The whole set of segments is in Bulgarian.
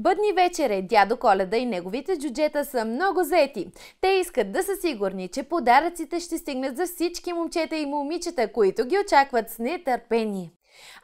Бъдни вечере, дядо Коледа и неговите джуджета са много заети. Те искат да са сигурни, че подаръците ще стигнат за всички момчета и момичета, които ги очакват с нетърпение.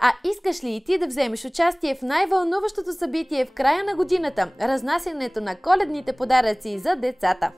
А искаш ли и ти да вземеш участие в най-вълнуващото събитие в края на годината – разнасянето на коледните подаръци за децата?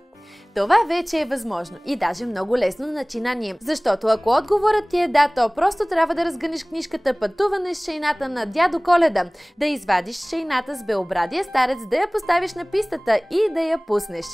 Това вече е възможно и даже много лесно начинание, защото ако отговорът ти е да, то просто трябва да разгънеш книжката Пътуване с шейната на дядо Коледа, да извадиш шейната с белобрадия старец, да я поставиш на пистата и да я пуснеш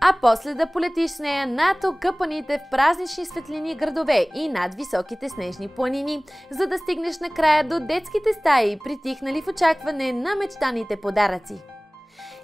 а после да полетиш с нея над окъпаните в празнични светлини градове и над високите снежни планини, за да стигнеш накрая до детските стаи, притихнали в очакване на мечтаните подаръци.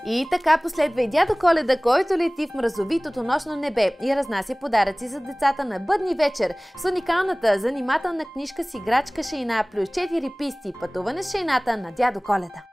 И така последва и дядо Коледа, който лети в мразовитото нощно небе и разнася подаръци за децата на бъдни вечер с уникалната занимателна книжка с играчка шейна плюс 4 писти пътуване с шейната на дядо Коледа.